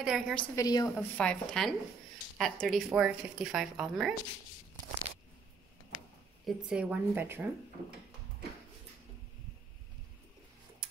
Hi there, here's a video of 510 at 3455 Aylmer. It's a one bedroom.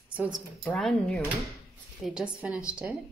So it's brand new. They just finished it.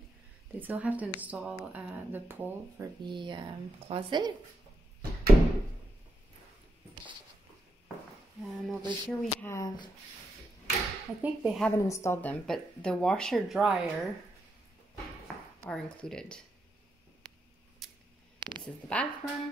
They still have to install uh, the pole for the um, closet. And over here we have, I think they haven't installed them, but the washer dryer are included. This is the bathroom.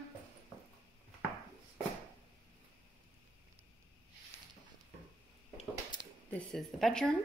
This is the bedroom.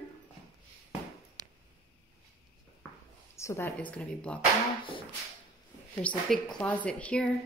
So that is going to be blocked off. There's a big closet here.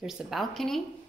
There's a balcony.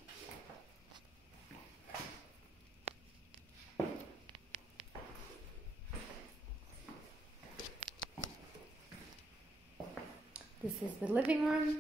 This is the living room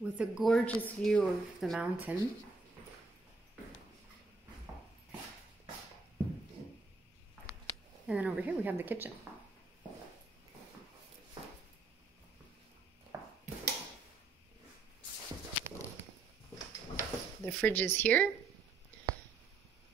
with a gorgeous view of the mountain. And then over here we have the kitchen. The fridge is here.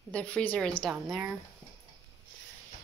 The freezer is down there.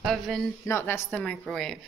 Oven, no, that's the microwave.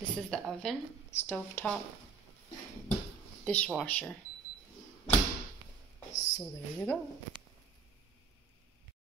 This is the oven, stove top, dishwasher. So there you go.